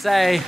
在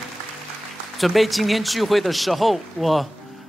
准备今天聚会的时候，我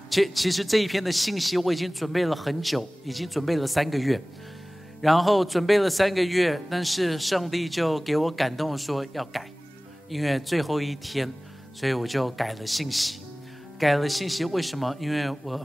其其实这一篇的信息我已经准备了很久，已经准备了三个月，然后准备了三个月，但是上帝就给我感动说要改，因为最后一天，所以我就改了信息，改了信息。为什么？因为我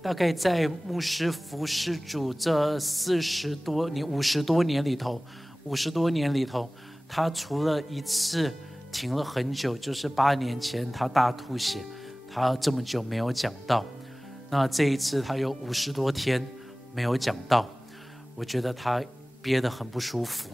大概在牧师服侍主这四十多年、五十多年里头，五十多年里头。他除了一次停了很久，就是八年前他大吐血，他这么久没有讲到。那这一次他有五十多天没有讲到，我觉得他憋得很不舒服。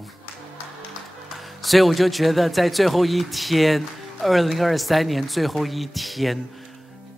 所以我就觉得在最后一天，二零二三年最后一天，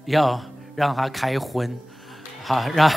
要让他开荤，好让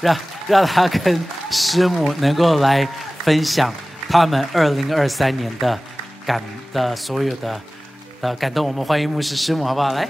让让他跟师母能够来分享。他们二零二三年的感的所有的的感动，我们欢迎牧师师母，好不好？来，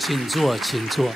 请坐，请坐。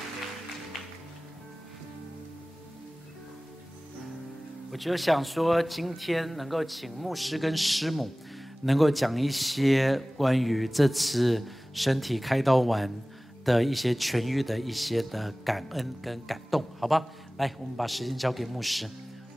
就想说，今天能够请牧师跟师母，能够讲一些关于这次身体开刀完的一些痊愈的一些的感恩跟感动，好吧？来，我们把时间交给牧师。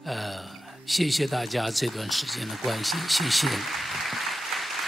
呃，谢谢大家这段时间的关心，谢谢，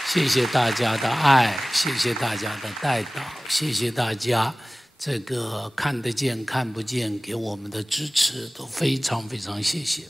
谢谢大家的爱，谢谢大家的带导，谢谢大家这个看得见看不见给我们的支持，都非常非常谢谢。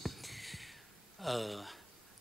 呃，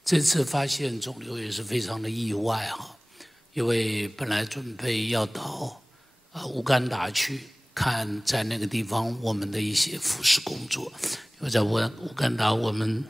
这次发现肿瘤也是非常的意外哈，因为本来准备要到呃乌干达去看在那个地方我们的一些服饰工作，因为在乌乌干达我们，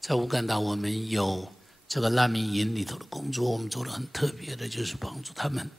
在乌干达我们有这个难民营里头的工作，我们做的很特别的，就是帮助他们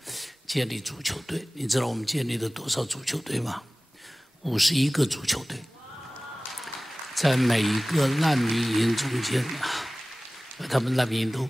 建立足球队。你知道我们建立了多少足球队吗？五十一个足球队。在每一个难民营中间啊，他们难民营都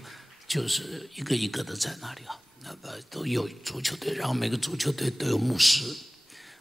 就是一个一个的在那里啊，那么都有足球队，然后每个足球队都有牧师，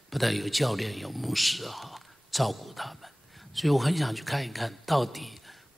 不但有教练，有牧师哈，照顾他们。所以我很想去看一看到底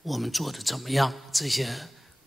我们做的怎么样，这些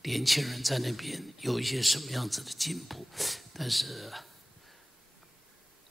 年轻人在那边有一些什么样子的进步。但是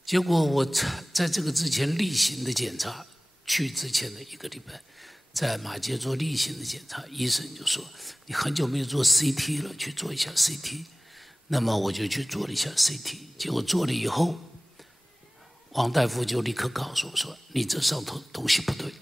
结果我在这个之前例行的检查，去之前的一个礼拜。在马街做例行的检查，医生就说你很久没有做 CT 了，去做一下 CT。那么我就去做了一下 CT，结果做了以后，王大夫就立刻告诉我说：“你这上头东西不对，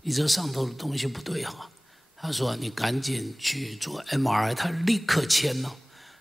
你这上头的东西不对哈。”他说：“你赶紧去做 MRI。”他立刻签了，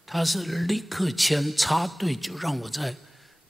他是立刻签插队，就让我在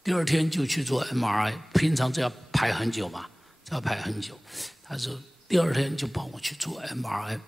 第二天就去做 MRI。平常这要排很久嘛，这要排很久。他说。第二天就帮我去做 MRI，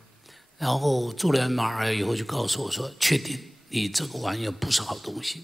然后做了 MRI 以后就告诉我说，确定你这个玩意儿不是好东西，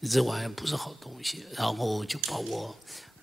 你这玩意儿不是好东西，然后就把我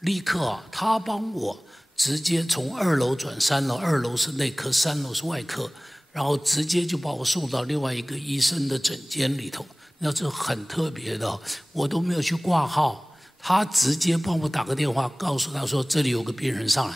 立刻啊，他帮我直接从二楼转三楼，二楼是内科，三楼是外科，然后直接就把我送到另外一个医生的诊间里头。那这很特别的，我都没有去挂号，他直接帮我打个电话，告诉他说这里有个病人上来。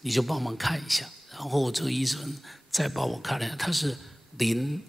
你就帮忙看一下，然后这个医生再帮我看了一下，他是林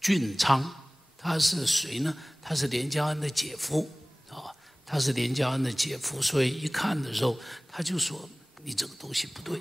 俊昌，他是谁呢？他是连家恩的姐夫啊，他是连家恩的姐夫，所以一看的时候，他就说你这个东西不对，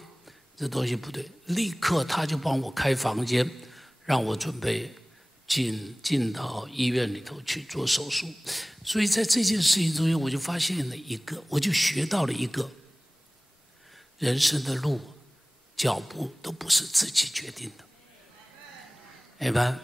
这东西不对，立刻他就帮我开房间，让我准备进进到医院里头去做手术。所以在这件事情中间，我就发现了一个，我就学到了一个。人生的路，脚步都不是自己决定的。明白？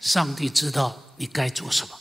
上帝知道你该做什么，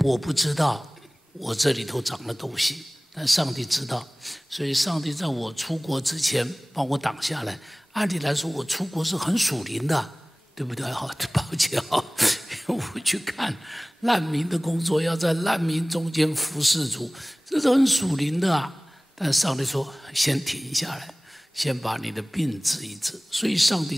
我不知道我这里头长了东西，但上帝知道。所以上帝在我出国之前帮我挡下来。按理来说，我出国是很属灵的，对不对？好，抱歉啊，我去看难民的工作，要在难民中间服侍主，这是很属灵的啊。但上帝说：“先停下来，先把你的病治一治。所以，上帝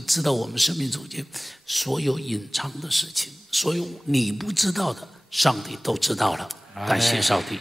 知道我们生命中间所有隐藏的事情，所有你不知道的，上帝都知道了。感谢上帝。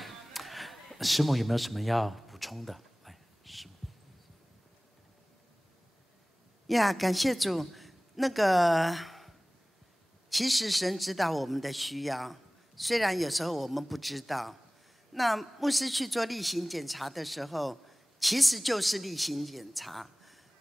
师母有没有什么要补充的？来，师母。呀，感谢主。那个，其实神知道我们的需要，虽然有时候我们不知道。那牧师去做例行检查的时候。其实就是例行检查，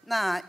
那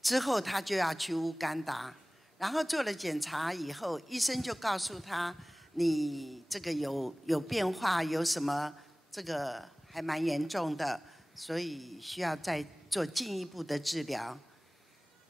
之后他就要去乌干达，然后做了检查以后，医生就告诉他，你这个有有变化，有什么这个还蛮严重的，所以需要再做进一步的治疗。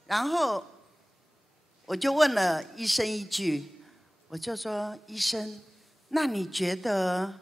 然后我就问了医生一句，我就说医生，那你觉得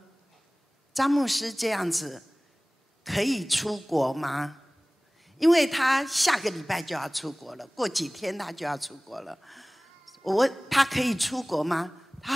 张牧师这样子？可以出国吗？因为他下个礼拜就要出国了，过几天他就要出国了。我问他可以出国吗？啊，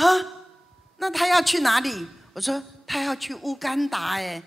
那他要去哪里？我说他要去乌干达。哎，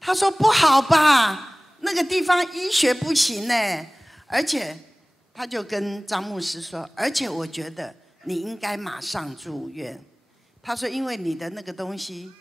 他说不好吧，那个地方医学不行呢。而且他就跟张牧师说，而且我觉得你应该马上住院。他说因为你的那个东西。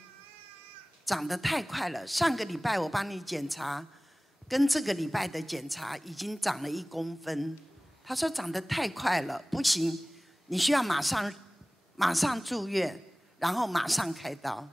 长得太快了，上个礼拜我帮你检查，跟这个礼拜的检查已经长了一公分。他说长得太快了，不行，你需要马上马上住院，然后马上开刀。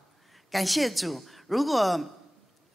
感谢主，如果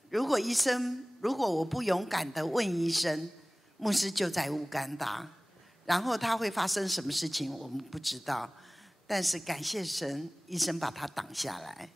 如果医生如果我不勇敢的问医生，牧师就在乌干达，然后他会发生什么事情我们不知道，但是感谢神，医生把他挡下来。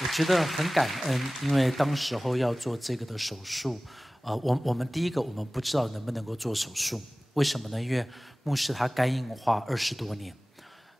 我觉得很感恩，因为当时候要做这个的手术，呃，我我们第一个我们不知道能不能够做手术，为什么呢？因为牧师他肝硬化二十多年，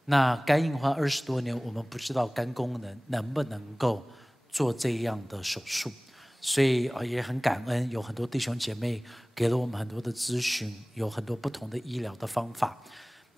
那肝硬化二十多年，我们不知道肝功能能不能够做这样的手术，所以啊也很感恩，有很多弟兄姐妹给了我们很多的咨询，有很多不同的医疗的方法。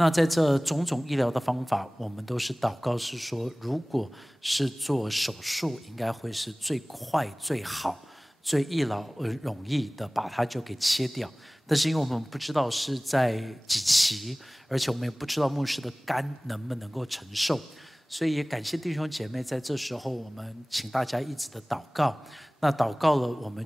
那在这种种医疗的方法，我们都是祷告，是说，如果是做手术，应该会是最快、最好、最一劳而容易的把它就给切掉。但是因为我们不知道是在几期，而且我们也不知道牧师的肝能不能够承受，所以也感谢弟兄姐妹在这时候，我们请大家一直的祷告。那祷告了，我们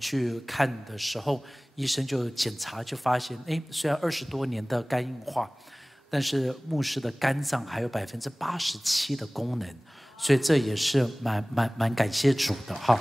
去看的时候，医生就检查就发现，哎，虽然二十多年的肝硬化。但是牧师的肝脏还有百分之八十七的功能，所以这也是蛮蛮蛮感谢主的哈。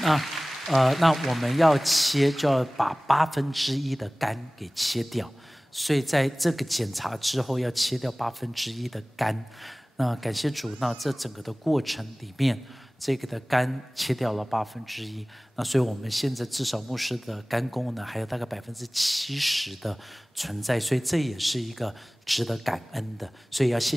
那呃，那我们要切，就要把八分之一的肝给切掉，所以在这个检查之后要切掉八分之一的肝。那感谢主，那这整个的过程里面。这个的肝切掉了八分之一，那所以我们现在至少牧师的肝功能还有大概百分之七十的存在，所以这也是一个值得感恩的。所以要谢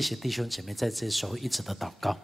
谢弟兄姐妹在这时候一直的祷告。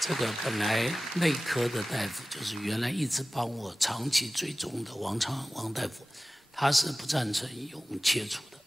这个本来内科的大夫就是原来一直帮我长期追踪的王昌王大夫，他是不赞成用切除的，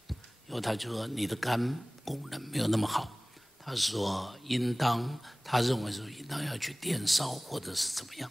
因为他就说你的肝功能没有那么好。他说应当，他认为说应当要去电烧或者是怎么样，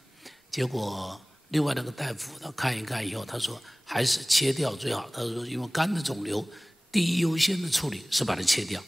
结果另外那个大夫他看一看以后，他说还是切掉最好。他说因为肝的肿瘤，第一优先的处理是把它切掉，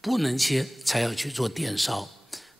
不能切才要去做电烧。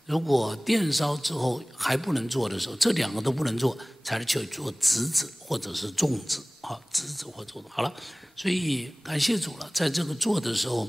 如果电烧之后还不能做的时候，这两个都不能做，才去做植子或者是种子，好植子或种子。好了，所以感谢主了，在这个做的时候。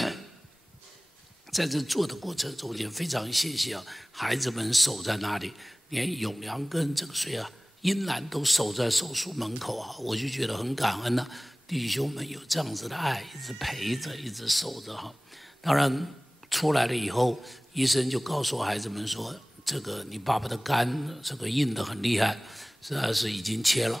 在这做的过程中间，非常谢谢啊，孩子们守在那里，连永良跟这个谁啊，英兰都守在手术门口啊，我就觉得很感恩呐，弟兄们有这样子的爱，一直陪着，一直守着哈。当然出来了以后，医生就告诉孩子们说，这个你爸爸的肝这个硬的很厉害，实在是已经切了。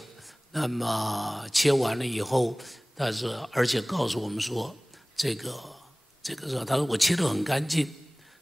那么切完了以后，但是而且告诉我们说，这个。这个时候，他说我切得很干净，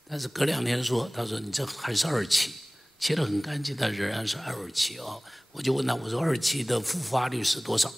但是隔两天说，他说你这还是二期，切得很干净，但仍然是二期哦。我就问他，我说二期的复发率是多少？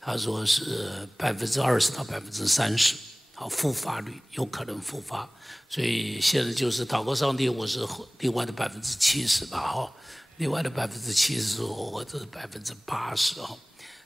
他说是百分之二十到百分之三十，好复发率有可能复发，所以现在就是祷告上帝，我是另外的百分之七十吧哈，另外的百分之七十或者百分之八十哈，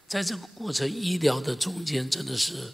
在这个过程医疗的中间，真的是，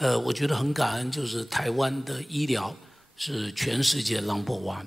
呃，我觉得很感恩，就是台湾的医疗是全世界 number one，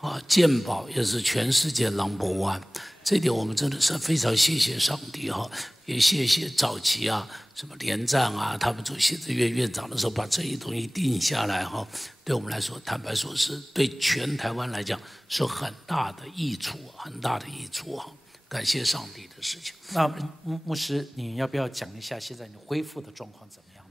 啊，健保也是全世界 number one，这点我们真的是非常谢谢上帝哈，也谢谢早期啊，什么连战啊，他们做写字院院长的时候把这一东西定下来哈，对我们来说，坦白说是对全台湾来讲。是很大的益处，很大的益处哈！感谢上帝的事情。那牧牧师，你要不要讲一下现在你恢复的状况怎么？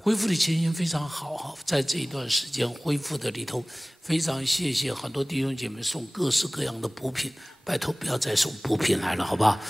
恢复的情形非常好哈，在这一段时间恢复的里头，非常谢谢很多弟兄姐妹送各式各样的补品，拜托不要再送补品来了，好吧？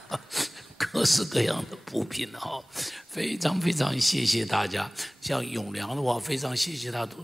各式各样的补品哈，非常非常谢谢大家。像永良的话，非常谢谢他都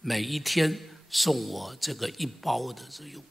每一天。送我这个一包的，这用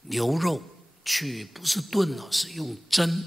牛肉去，不是炖了，是用蒸，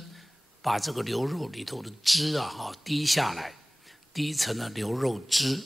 把这个牛肉里头的汁啊，哈，滴下来，滴成了牛肉汁。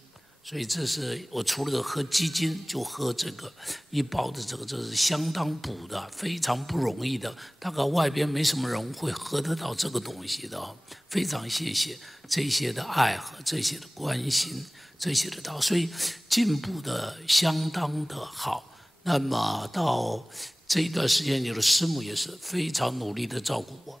所以这是我除了喝鸡精，就喝这个一包的这个，这是相当补的，非常不容易的。大概外边没什么人会喝得到这个东西的，非常谢谢这些的爱和这些的关心。这些的道，所以进步的相当的好。那么到这一段时间，你的师母也是非常努力的照顾我。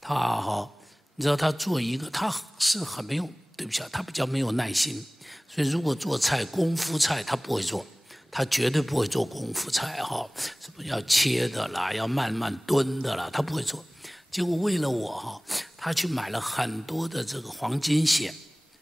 他哈，你知道他做一个，他是很没有，对不起啊，他比较没有耐心。所以如果做菜功夫菜，他不会做，他绝对不会做功夫菜哈。什么要切的啦，要慢慢炖的啦，他不会做。结果为了我哈，他去买了很多的这个黄金蚬，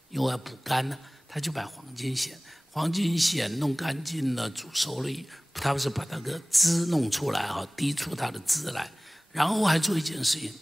因为要补肝呢。他就把黄金蚬，黄金蚬弄干净了，煮熟了，他不是把那个汁弄出来哈，滴出它的汁来，然后还做一件事情，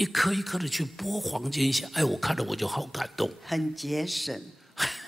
一颗一颗的去剥黄金线，哎，我看着我就好感动，很节省，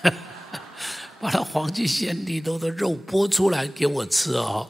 把那黄金线里头的肉剥出来给我吃啊，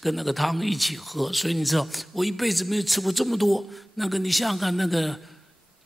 跟那个汤一起喝，所以你知道，我一辈子没有吃过这么多，那个你想想看，那个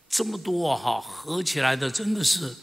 这么多哈，合起来的真的是。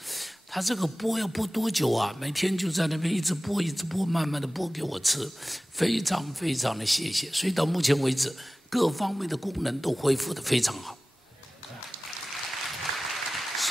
他这个剥要剥多久啊？每天就在那边一直剥，一直剥，慢慢的剥给我吃，非常非常的谢谢。所以到目前为止，各方面的功能都恢复的非常好。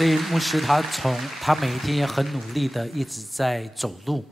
所以牧师他从他每一天也很努力的一直在走路，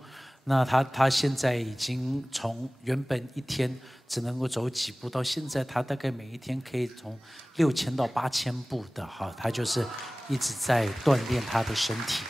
那他他现在已经从原本一天只能够走几步，到现在他大概每一天可以从六千到八千步的哈，他就是。一直在锻炼他的身体，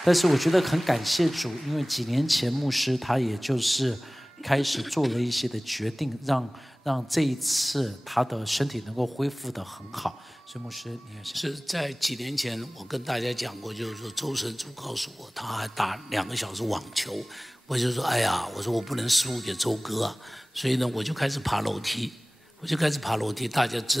但是我觉得很感谢主，因为几年前牧师他也就是开始做了一些的决定，让让这一次他的身体能够恢复的很好。所以牧师，你也是是在几年前我跟大家讲过，就是说周神主告诉我，他还打两个小时网球，我就说哎呀，我说我不能输给周哥啊，所以呢我就开始爬楼梯，我就开始爬楼梯。大家知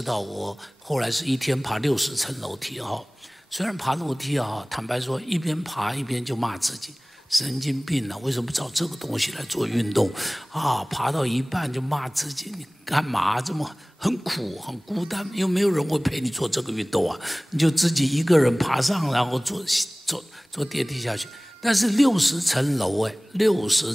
道我后来是一天爬六十层楼梯哈。虽然爬楼梯啊，坦白说，一边爬一边就骂自己，神经病啊！为什么找这个东西来做运动？啊，爬到一半就骂自己，你干嘛这么很苦很孤单？又没有人会陪你做这个运动啊，你就自己一个人爬上，然后坐坐坐电梯下去。但是六十层楼哎，六十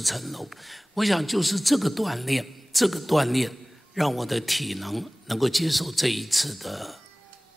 层楼，我想就是这个锻炼，这个锻炼让我的体能能够接受这一次的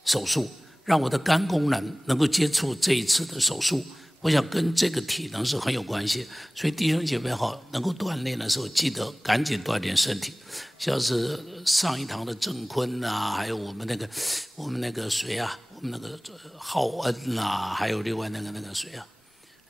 手术。让我的肝功能能够接触这一次的手术，我想跟这个体能是很有关系。所以弟兄姐妹好，能够锻炼的时候，记得赶紧锻炼身体。像是上一堂的郑坤呐，还有我们那个我们那个谁啊，我们那个浩恩呐，还有另外那个那个谁啊，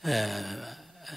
呃呃，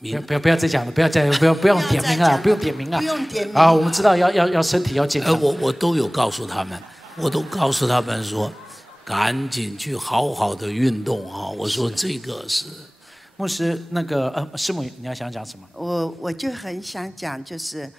不要不要不要再讲了，不要再不要不用点名啊，不用点名啊，不用点名啊，我们知道要要要身体要健康。我我都有告诉他们，我都告诉他们说。赶紧去好好的运动啊！我说这个是牧师，那个呃，师母，你要想讲什么？我我就很想讲，就是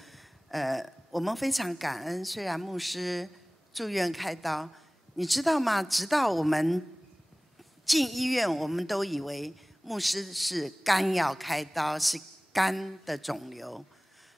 呃，我们非常感恩。虽然牧师住院开刀，你知道吗？直到我们进医院，我们都以为牧师是肝要开刀，是肝的肿瘤。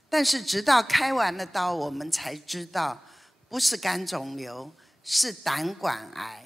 但是直到开完了刀，我们才知道不是肝肿瘤，是胆管癌。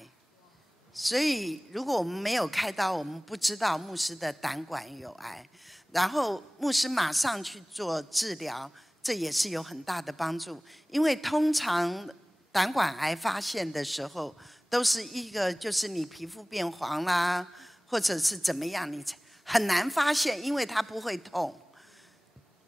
所以，如果我们没有开刀，我们不知道牧师的胆管有癌。然后牧师马上去做治疗，这也是有很大的帮助。因为通常胆管癌发现的时候，都是一个就是你皮肤变黄啦，或者是怎么样，你很难发现，因为它不会痛。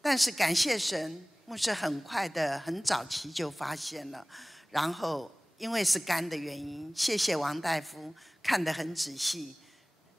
但是感谢神，牧师很快的、很早期就发现了，然后因为是肝的原因，谢谢王大夫看得很仔细。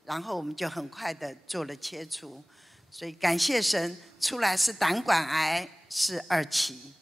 然后我们就很快的做了切除，所以感谢神，出来是胆管癌，是二期。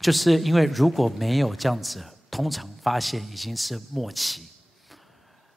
就是因为如果没有这样子，通常发现已经是末期，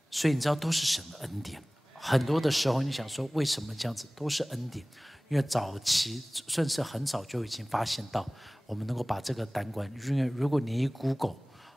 所以你知道都是神的恩典。很多的时候你想说为什么这样子，都是恩典，因为早期算是很早就已经发现到，我们能够把这个胆管，因为如果你一 Google，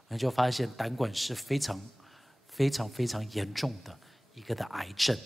你就发现胆管是非常。非常非常严重的一个的癌症，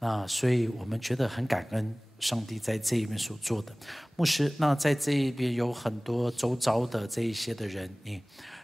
那所以我们觉得很感恩上帝在这一边所做的。牧师，那在这一边有很多周遭的这一些的人，你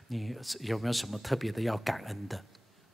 你有没有什么特别的要感恩的？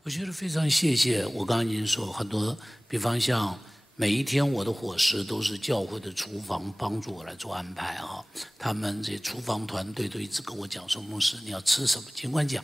我觉得非常谢谢。我刚刚已经说很多，比方像每一天我的伙食都是教会的厨房帮助我来做安排哈，他们这厨房团队都一直跟我讲说，牧师你要吃什么尽管讲。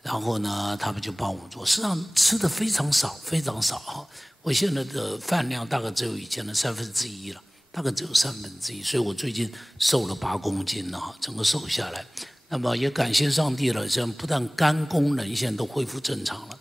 然后呢，他们就帮我做，实际上吃的非常少，非常少哈。我现在的饭量大概只有以前的三分之一了，大概只有三分之一，所以我最近瘦了八公斤了哈，整个瘦下来。那么也感谢上帝了，这样不但肝功能现在都恢复正常了，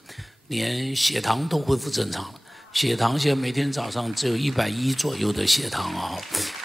连血糖都恢复正常了。血糖现在每天早上只有一百一左右的血糖啊，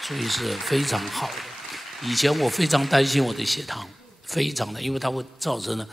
所以是非常好的。以前我非常担心我的血糖，非常的，因为它会造成呢。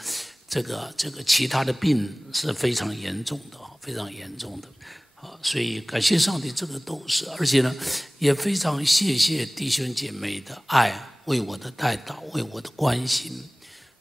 这个这个其他的病是非常严重的啊非常严重的，啊，所以感谢上帝，这个都是，而且呢，也非常谢谢弟兄姐妹的爱，为我的带祷，为我的关心。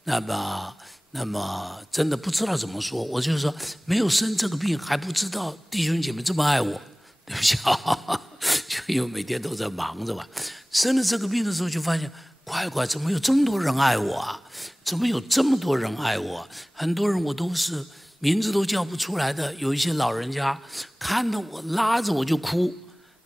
那么，那么真的不知道怎么说，我就是说，没有生这个病，还不知道弟兄姐妹这么爱我，对不起啊，就因为每天都在忙着吧。生了这个病的时候，就发现，乖乖，怎么有这么多人爱我啊？怎么有这么多人爱我？很多人我都是名字都叫不出来的。有一些老人家看到我拉着我就哭，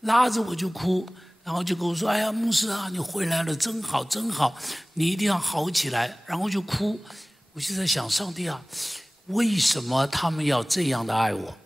拉着我就哭，然后就跟我说：“哎呀，牧师啊，你回来了，真好，真好，你一定要好起来。”然后就哭。我就在想，上帝啊，为什么他们要这样的爱我？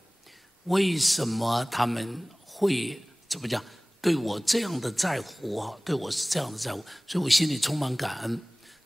为什么他们会怎么讲对我这样的在乎啊？对我是这样的在乎，所以我心里充满感恩。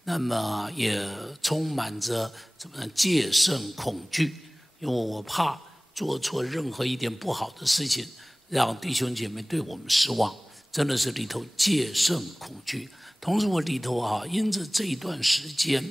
那么也充满着怎么戒慎恐惧，因为我怕做错任何一点不好的事情，让弟兄姐妹对我们失望，真的是里头戒慎恐惧。同时我里头啊，因着这一段时间，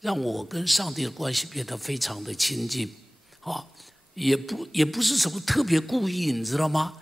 让我跟上帝的关系变得非常的亲近，啊，也不也不是什么特别故意，你知道吗？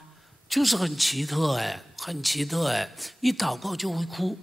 就是很奇特哎，很奇特哎，一祷告就会哭。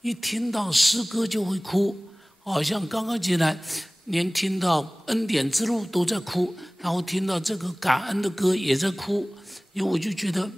一听到诗歌就会哭，好像刚刚进来，连听到恩典之路都在哭，然后听到这个感恩的歌也在哭，因为我就觉得，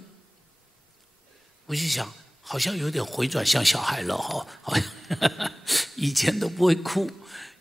我就想，好像有点回转像小孩了哈，好像 以前都不会哭，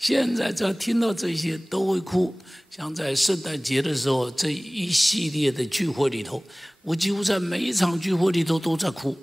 现在只要听到这些都会哭。像在圣诞节的时候，这一系列的聚会里头，我几乎在每一场聚会里头都在哭。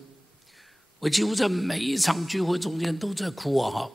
我几乎在每一场聚会中间都在哭啊！哈，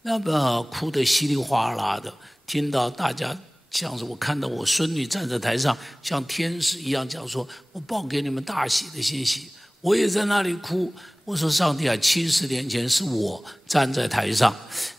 那么哭得稀里哗啦的，听到大家像是我看到我孙女站在台上，像天使一样讲说：“我报给你们大喜的信息。”我也在那里哭。我说：“上帝啊，七十年前是我站在台上，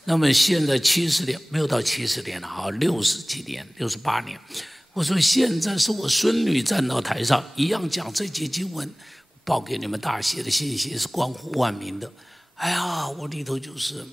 那么现在七十年没有到七十年了哈，六十几年，六十八年。我说现在是我孙女站到台上，一样讲这节经文。”报给你们大写的信息是关乎万民的，哎呀，我里头就是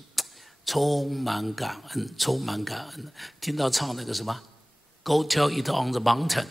充满感恩，充满感恩。听到唱那个什么，Go tell it on the mountain，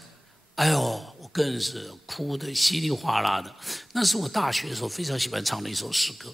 哎呦，我更是哭得稀里哗啦的。那是我大学的时候非常喜欢唱的一首诗歌。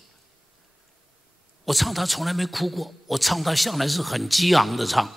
我唱他从来没哭过，我唱他向来是很激昂的唱。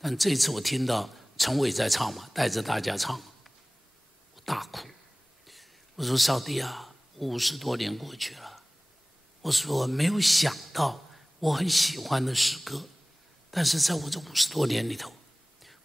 但这次我听到陈伟在唱嘛，带着大家唱，我大哭。我说：“上帝啊，五十多年过去了，我说没有想到我很喜欢的诗歌，但是在我这五十多年里头，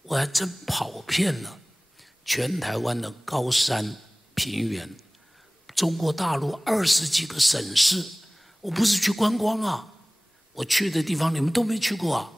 我还真跑遍了全台湾的高山平原，中国大陆二十几个省市，我不是去观光啊，我去的地方你们都没去过啊。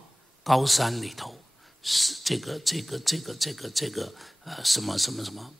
高山里头是这个这个这个这个这个呃什么什么什么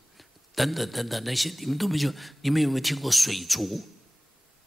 等等等等那些你们都没去，你们有没有听过水族？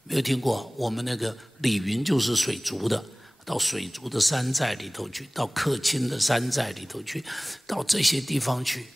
没有听过？我们那个李云就是水族的，到水族的山寨里头去，到客卿的山寨里头去，到这些地方去，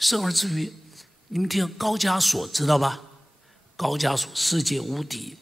生而至于你们听高加索知道吧？高加索世界无敌，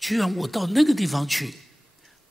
居然我到那个地方去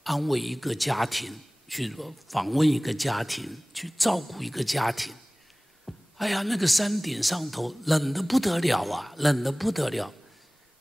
安慰一个家庭，去访问一个家庭，去照顾一个家庭。哎呀，那个山顶上头冷的不得了啊，冷的不得了。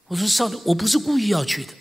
我说上帝，我不是故意要去的，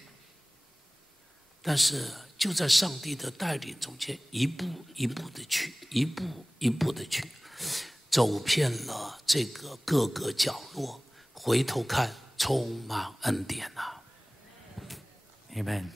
但是就在上帝的带领中间，一步一步的去，一步一步的去，走遍了这个各个角落，回头看。充满恩典呐，Amen。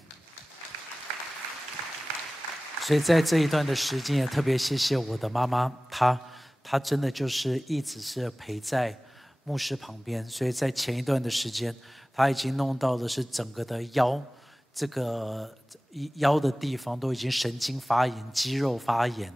所以在这一段的时间，也特别谢谢我的妈妈，她她真的就是一直是陪在牧师旁边。所以在前一段的时间，她已经弄到的是整个的腰，这个腰的地方都已经神经发炎、肌肉发炎，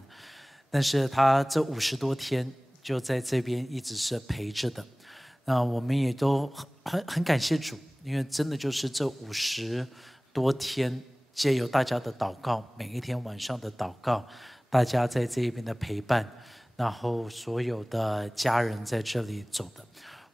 但是她这五十多天就在这边一直是陪着的。那我们也都很很感谢主，因为真的就是这五十多天，借由大家的祷告，每一天晚上的祷告，大家在这一边的陪伴，然后所有的家人在这里走的，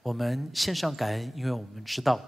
我们献上感恩，因为我们知道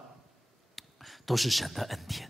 都是神的恩典。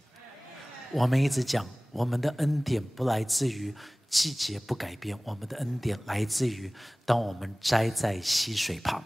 我们一直讲，我们的恩典不来自于季节不改变，我们的恩典来自于当我们栽在溪水旁。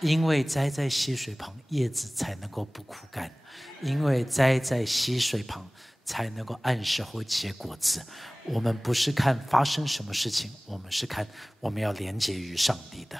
因为栽在溪水旁，叶子才能够不枯干；因为栽在溪水旁，才能够按时候结果子。我们不是看发生什么事情，我们是看我们要连接于上帝的。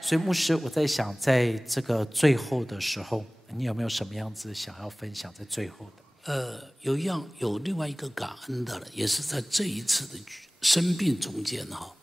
所以，牧师，我在想，在这个最后的时候，你有没有什么样子想要分享？在最后的，呃，有一样，有另外一个感恩的了，也是在这一次的生病中间哈。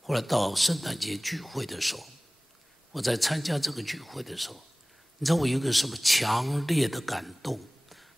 后来到圣诞节聚会的时候。我在参加这个聚会的时候，你知道我有个什么强烈的感动，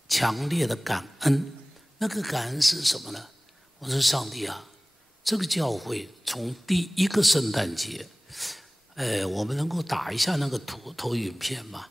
强烈的感恩。那个感恩是什么呢？我说上帝啊，这个教会从第一个圣诞节，哎，我们能够打一下那个图投影片吗？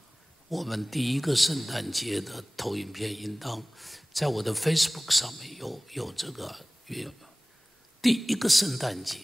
我们第一个圣诞节的投影片应当在我的 Facebook 上面有有这个有第一个圣诞节。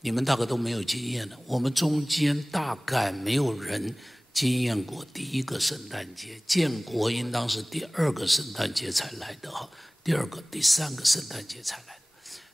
你们大概都没有经验了。我们中间大概没有人经验过第一个圣诞节。建国应当是第二个圣诞节才来的哈，第二个、第三个圣诞节才来的，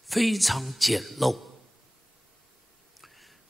非常简陋，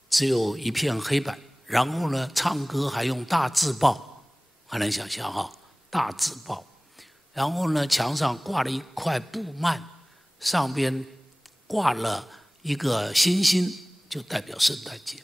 只有一片黑板。然后呢，唱歌还用大字报，很难想象哈，大字报。然后呢，墙上挂了一块布幔，上边挂了一个星星。就代表圣诞节，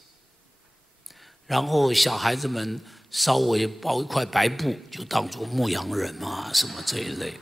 然后小孩子们稍微包一块白布，就当做牧羊人啊什么这一类，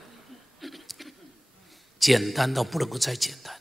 简单到不能够再简单。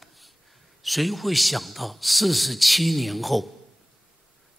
谁会想到四十七年后，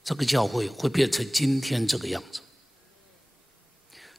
这个教会会变成今天这个样子？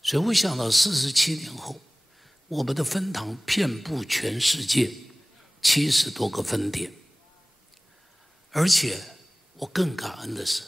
谁会想到四十七年后，我们的分堂遍布全世界，七十多个分店？而且，我更感恩的是，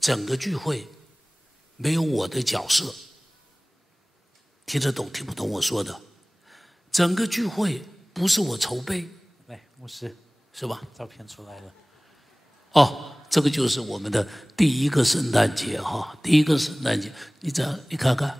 整个聚会没有我的角色。听得懂听不懂我说的？整个聚会不是我筹备。来，牧师，是吧？照片出来了。哦，这个就是我们的第一个圣诞节哈，第一个圣诞节。你这你看看，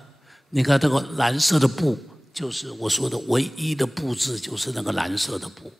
你看这个蓝色的布，就是我说的唯一的布置，就是那个蓝色的布。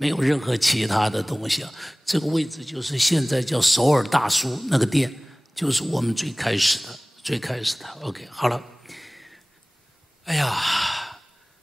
没有任何其他的东西啊！这个位置就是现在叫首尔大叔那个店，就是我们最开始的、最开始的。OK，好了。哎呀，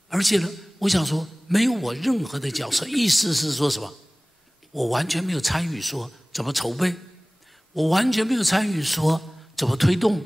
而且呢，我想说，没有我任何的角色，意思是说什么？我完全没有参与说怎么筹备，我完全没有参与说怎么推动，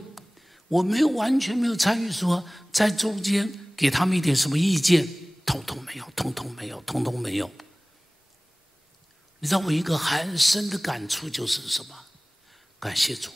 我没有完全没有参与说在中间给他们一点什么意见，通通没有，通通没有，通通没有。你知道我一个很深的感触就是什么？感谢主，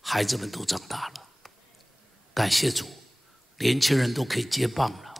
孩子们都长大了，感谢主，年轻人都可以接棒了，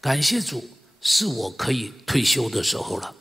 感谢主，是我可以退休的时候了，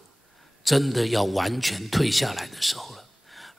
真的要完全退下来的时候了。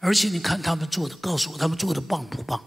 而且你看他们做的，告诉我他们做的棒不棒？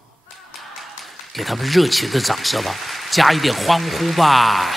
给他们热情的掌声吧，加一点欢呼吧！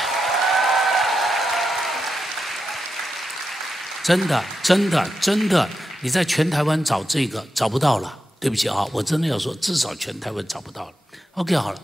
真的，真的，真的，你在全台湾找这个找不到了。对不起啊，我真的要说，至少全台湾找不到了。OK，好了，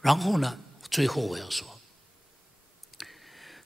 然后呢，最后我要说，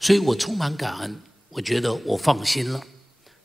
所以我充满感恩，我觉得我放心了，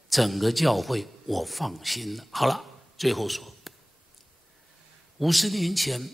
整个教会我放心了。好了，最后说，五十年前，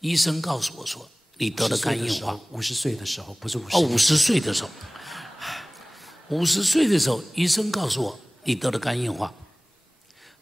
医生告诉我说，你得了肝硬化。五十岁的时候，不是五十。哦，五十岁的时候，五十岁的时候，医生告诉我，你得了肝硬化。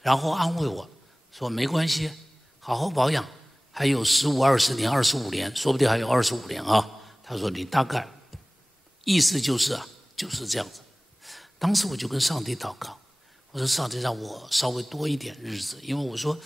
然后安慰我说：“没关系，好好保养，还有十五二十年、二十五年，说不定还有二十五年啊。”他说：“你大概意思就是啊，就是这样子。”当时我就跟上帝祷告，我说：“上帝让我稍微多一点日子，因为我说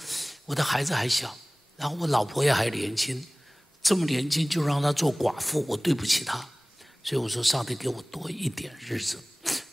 我的孩子还小，然后我老婆也还年轻，这么年轻就让她做寡妇，我对不起她。所以我说：上帝给我多一点日子。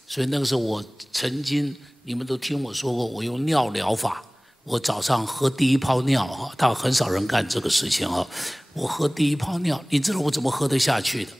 所以那个时候我曾经。”你们都听我说过，我用尿疗法。我早上喝第一泡尿哈，但很少人干这个事情哈。我喝第一泡尿，你知道我怎么喝得下去的？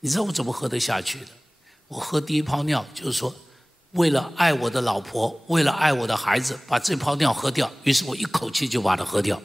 你知道我怎么喝得下去的？我喝第一泡尿，就是说，为了爱我的老婆，为了爱我的孩子，把这泡尿喝掉。于是我一口气就把它喝掉。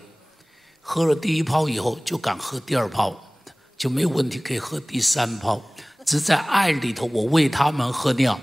喝了第一泡以后，就敢喝第二泡，就没有问题，可以喝第三泡。只在爱里头，我为他们喝尿。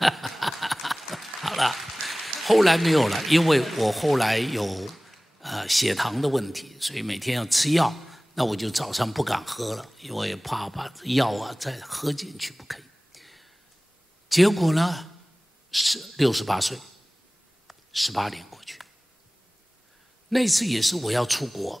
好了，后来没有了，因为我后来有呃血糖的问题，所以每天要吃药。那我就早上不敢喝了，因为怕把药啊再喝进去不可以。结果呢，是六十八岁，十八年过去。那次也是我要出国，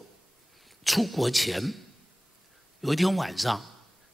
出国前有一天晚上，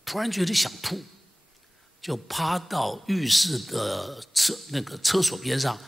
突然觉得想吐。就趴到浴室的厕那个厕所边上，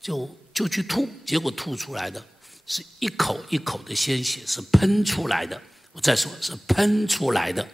就就去吐，结果吐出来的是一口一口的鲜血，是喷出来的。我再说，是喷出来的，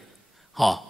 哦，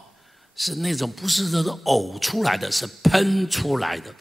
是那种不是这个呕出来的，是喷出来的，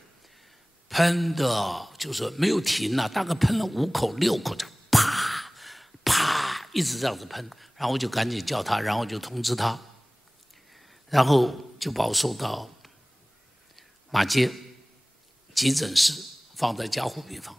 喷的就是没有停呐，大概喷了五口六口，就啪啪一直这样子喷，然后就赶紧叫他，然后就通知他，然后。就把我送到马街急诊室，放在加护病房。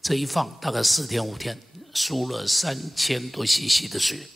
这一放大概四天五天，输了三千多 cc 的水，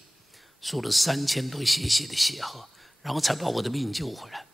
输了三千多 cc 的血喝，然后才把我的命救回来。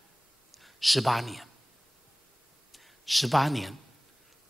十八年，十八年，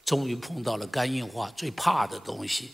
终于碰到了肝硬化最怕的东西，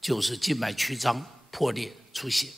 就是静脉曲张、破裂、出血。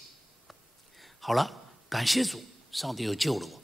好了，感谢主，上帝又救了我。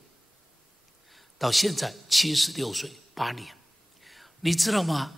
到现在七十六岁八年，你知道吗？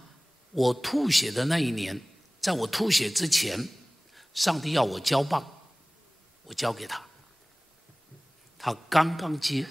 我吐血的那一年，在我吐血之前，上帝要我交棒，我交给他，他刚刚接，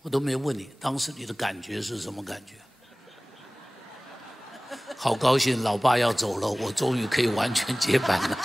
我都没问你，当时你的感觉是什么感觉？好高兴，老爸要走了，我终于可以完全接班了。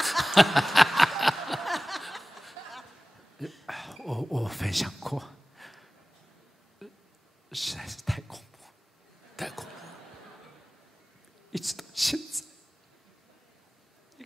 我我分享过。实在是太恐怖，太恐怖！一直到现在，你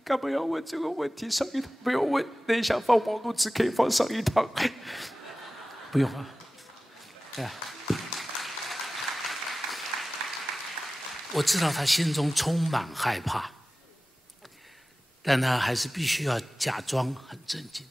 干嘛要问这个问题？上一堂不用问，你想放网络只可以放上一堂，不用啊，我知道他心中充满害怕，但他还是必须要假装很镇静。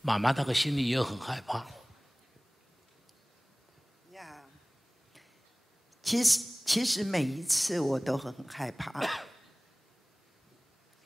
妈妈那个心里也很害怕。其实，其实每一次我都很害怕，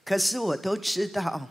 可是我都知道，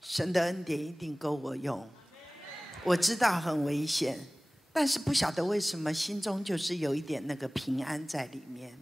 神的恩典一定够我用。我知道很危险，但是不晓得为什么心中就是有一点那个平安在里面。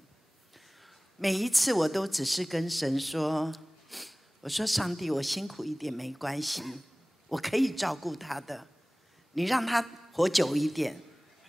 每一次我都只是跟神说：“我说上帝，我辛苦一点没关系，我可以照顾他的。你让他活久一点，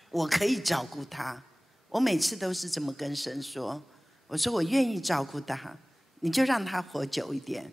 我可以照顾他。”我每次都是这么跟神说：“我说我愿意照顾他，你就让他活久一点。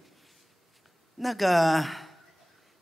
那个，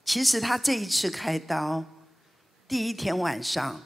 其实他这一次开刀，第一天晚上，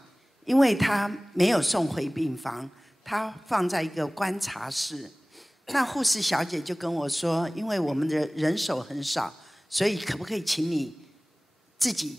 因为他没有送回病房，他放在一个观察室。那护士小姐就跟我说，因为我们的人手很少，所以可不可以请你自己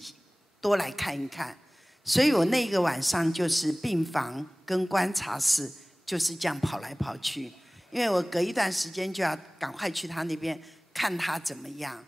多来看一看？所以我那个晚上就是病房跟观察室就是这样跑来跑去，因为我隔一段时间就要赶快去他那边看他怎么样，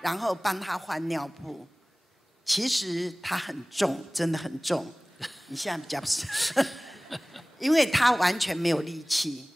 然后帮他换尿布。其实他很重，真的很重。你现在比较不是，因为他完全没有力气。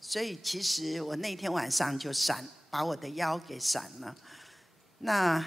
所以其实我那天晚上就闪，把我的腰给闪了。那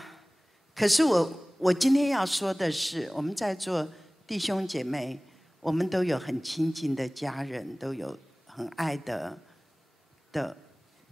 可是我我今天要说的是，我们在座弟兄姐妹，我们都有很亲近的家人，都有很爱的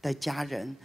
的家人、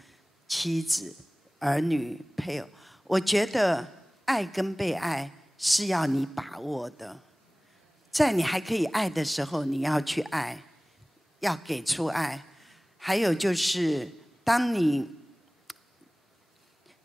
妻子、儿女、配偶。我觉得爱跟被爱是要你把握的，在你还可以爱的时候，你要去爱，要给出爱。还有就是，当你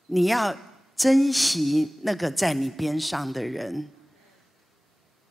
你要珍惜那个在你边上的人，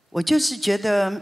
我就是觉得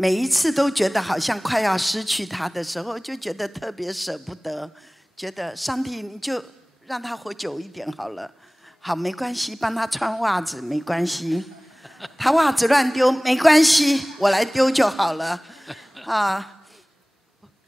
每一次都觉得好像快要失去他的时候，就觉得特别舍不得，觉得上帝你就让他活久一点好了，好没关系，帮他穿袜子没关系，他袜子乱丢没关系，我来丢就好了，啊。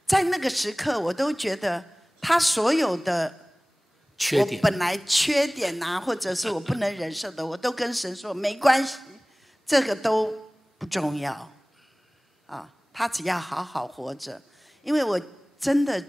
在那个时刻，我都觉得他所有的缺点，我本来缺点呐，或者是我不能忍受的，我都跟神说没关系，这个都不重要，啊，他只要好好活着。因为我真的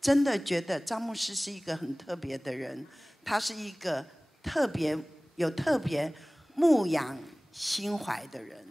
真的觉得张牧师是一个很特别的人，他是一个特别有特别牧养心怀的人，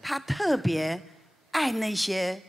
他特别爱那些。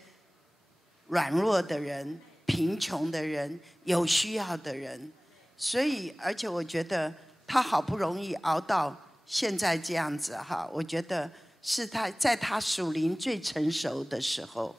软弱的人、贫穷的人、有需要的人，所以，而且我觉得他好不容易熬到现在这样子哈，我觉得是他在他属灵最成熟的时候，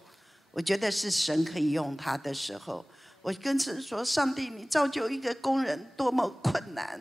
我觉得是神可以用他的时候。我跟神说：“上帝，你造就一个工人多么困难，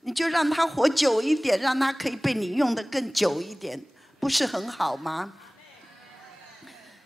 你就让他活久一点，让他可以被你用的更久一点，不是很好吗？”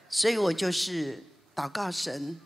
所以我就是。祷告神，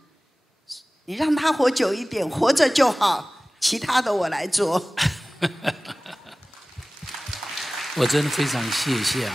你让他活久一点，活着就好，其他的我来做。我真的非常谢谢啊，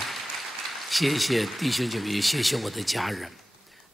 谢谢弟兄姐妹，谢谢我的家人。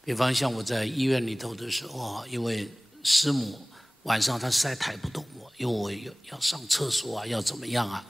比方像我在医院里头的时候啊，因为师母晚上她实在抬不动我，因为我要要上厕所啊，要怎么样啊？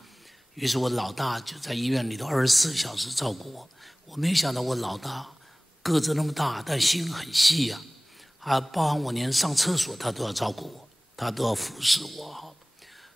于是我老大就在医院里头二十四小时照顾我。我没想到我老大。个子那么大，但心很细呀，啊，包含我连上厕所他都要照顾我，他都要服侍我，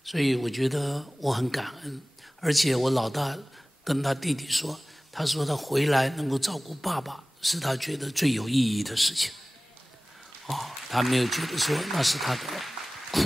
所以我觉得我很感恩，而且我老大跟他弟弟说，他说他回来能够照顾爸爸，是他觉得最有意义的事情，啊，他没有觉得说那是他的苦，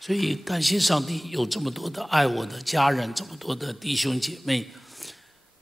所以感谢上帝有这么多的爱我的家人，这么多的弟兄姐妹，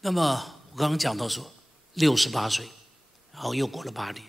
那么我刚刚讲到说。六十八岁，然后又过了八年，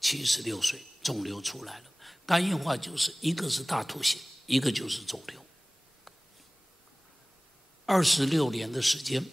七十六岁，肿瘤出来了。肝硬化就是一个是大吐血，一个就是肿瘤。二十六年的时间，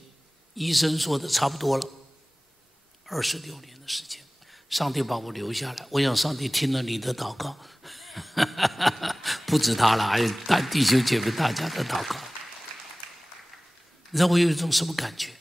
医生说的差不多了。二十六年的时间，上帝把我留下来。我想上帝听了你的祷告，不止他了，还有大弟兄姐妹大家的祷告。你知道我有一种什么感觉？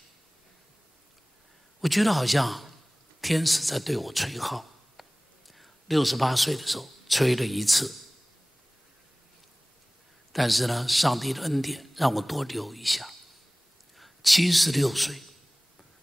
我觉得好像天使在对我吹号。六十八岁的时候吹了一次，但是呢，上帝的恩典让我多留一下。七十六岁，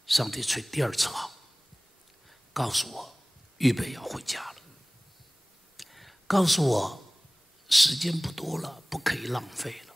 上帝吹第二次号，告诉我预备要回家了，告诉我时间不多了，不可以浪费了。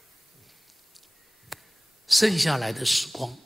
剩下来的时光，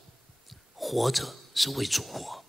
活着。是为主活，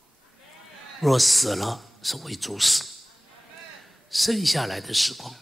若死了是为主死。剩下来的时光，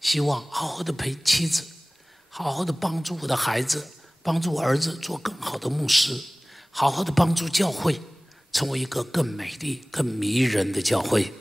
希望好好的陪妻子，好好的帮助我的孩子，帮助儿子做更好的牧师，好好的帮助教会，成为一个更美丽、更迷人的教会。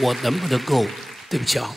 我能不能够？对不起啊，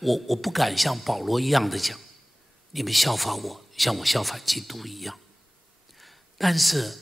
我我不敢像保罗一样的讲，你们效法我，像我效法基督一样。但是，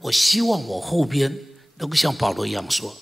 我希望我后边能够像保罗一样说，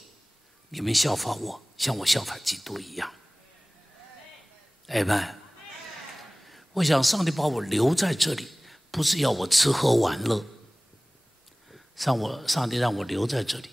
你们效法我，像我效法基督一样。哎们，我想上帝把我留在这里，不是要我吃喝玩乐。让我上帝让我留在这里，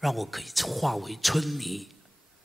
让我可以化为春泥，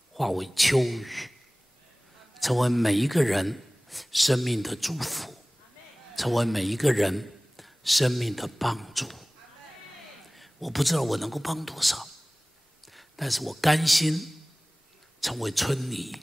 化为秋雨，成为每一个人生命的祝福，成为每一个人生命的帮助。我不知道我能够帮多少，但是我甘心成为春泥，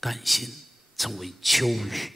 甘心成为秋雨，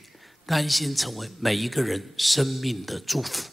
甘心成为每一个人生命的祝福。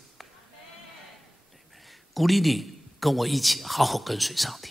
鼓励你跟我一起好好跟随上帝，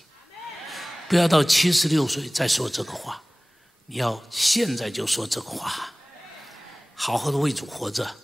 不要到七十六岁再说这个话，你要现在就说这个话，好好的为主活着。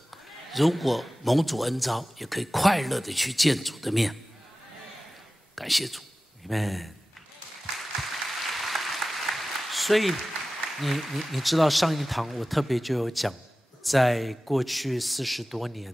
如果蒙主恩召，也可以快乐的去见主的面。感谢主，Amen。所以，你你你知道上一堂我特别就有讲，在过去四十多年，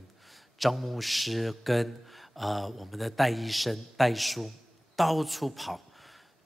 张牧师跟。呃，我们的戴医生、戴叔到处跑，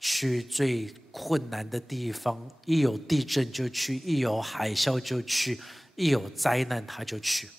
去最困难的地方，一有地震就去，一有海啸就去，一有灾难他就去。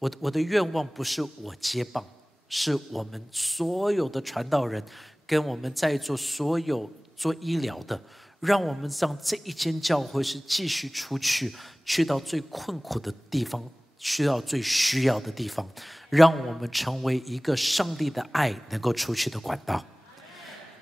我我的愿望不是我接棒，是我们所有的传道人，跟我们在座所有做医疗的，让我们让这一间教会是继续出去，去到最困苦的地方，去到最需要的地方。让我们成为一个上帝的爱能够出去的管道，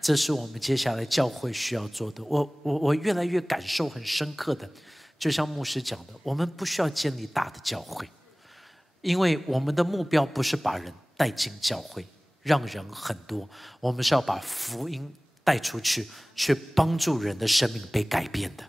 这是我们接下来教会需要做的。我我我越来越感受很深刻的，就像牧师讲的，我们不需要建立大的教会，因为我们的目标不是把人带进教会，让人很多，我们是要把福音带出去，去帮助人的生命被改变的。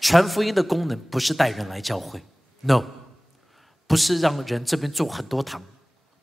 传福音的功能不是带人来教会，no。不是让人这边做很多堂，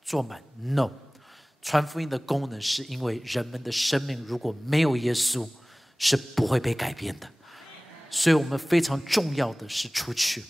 坐满。No，传福音的功能是因为人们的生命如果没有耶稣，是不会被改变的。所以我们非常重要的是出去。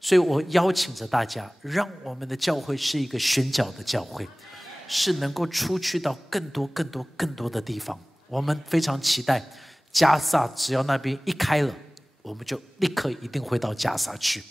所以我邀请着大家，让我们的教会是一个宣教的教会，是能够出去到更多、更多、更多的地方。我们非常期待加萨，只要那边一开了，我们就立刻一定会到加萨去。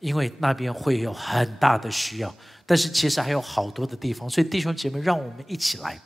因为那边会有很大的需要，但是其实还有好多的地方，所以弟兄姐妹，让我们一起来，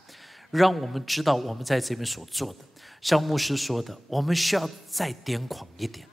让我们知道我们在这边所做的。像牧师说的，我们需要再癫狂一点，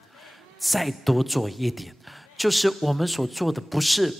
再多做一点。就是我们所做的不是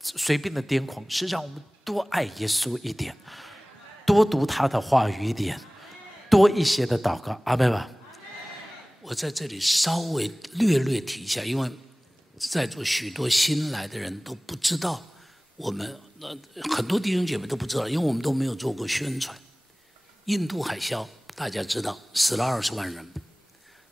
随便的癫狂，是让我们多爱耶稣一点，多读他的话语一点，多一些的祷告。阿妹吧。我在这里稍微略略提一下，因为。在座许多新来的人都不知道，我们那很多弟兄姐妹都不知道，因为我们都没有做过宣传。印度海啸大家知道死了二十万人，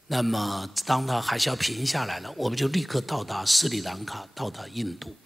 那么当他海啸平下来了，我们就立刻到达斯里兰卡，到达印度，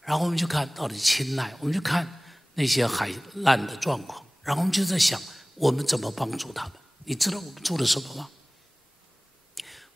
然后我们就看到底钦奈，我们就看那些海难的状况，然后我们就在想，我们怎么帮助他们？你知道我们做了什么吗？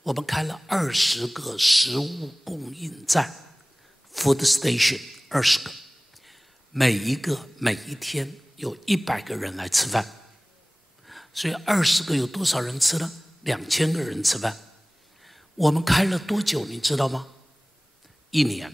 我们开了二十个食物供应站，food station，二十个，每一个每一天有一百个人来吃饭，所以二十个有多少人吃呢？两千个人吃饭。我们开了多久？你知道吗？一年，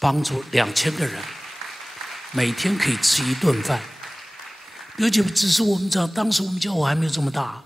帮助两千个人，每天可以吃一顿饭。而且只是我们知道，当时我们教会还没有这么大。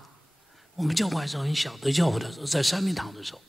我们教会还是很小的教会的时候，在三明堂的时候，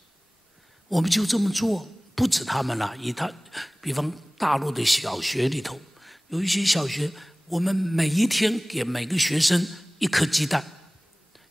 我们就这么做，不止他们了。以他，比方大陆的小学里头，有一些小学，我们每一天给每个学生一颗鸡蛋，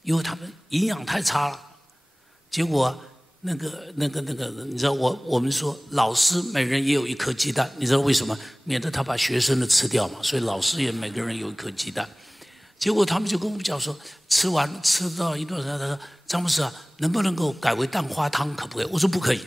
因为他们营养太差了。结果那个、那个、那个，你知道，我我们说老师每人也有一颗鸡蛋，你知道为什么？免得他把学生的吃掉嘛。所以老师也每个人有一颗鸡蛋。结果他们就跟我们讲说，吃完吃到一段时间，他说：“张牧师啊，能不能够改为蛋花汤？可不可以？”我说：“不可以。”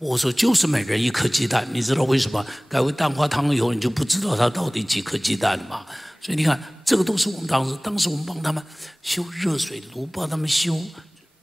我说：“就是每人一颗鸡蛋。”你知道为什么？改为蛋花汤以后，你就不知道他到底几颗鸡蛋了嘛？所以你看，这个都是我们当时，当时我们帮他们修热水炉，帮他们修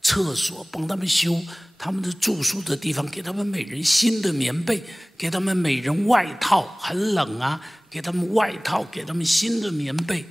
厕所，帮他们修他们的住宿的地方，给他们每人新的棉被，给他们每人外套，很冷啊，给他们外套，给他们新的棉被，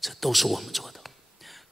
这都是我们做的。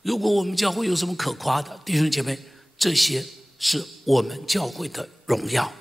如果我们教会有什么可夸的，弟兄姐妹，这些是我们教会的荣耀。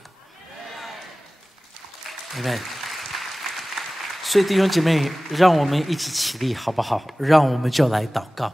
明白。所以弟兄姐妹，让我们一起起立，好不好？让我们就来祷告。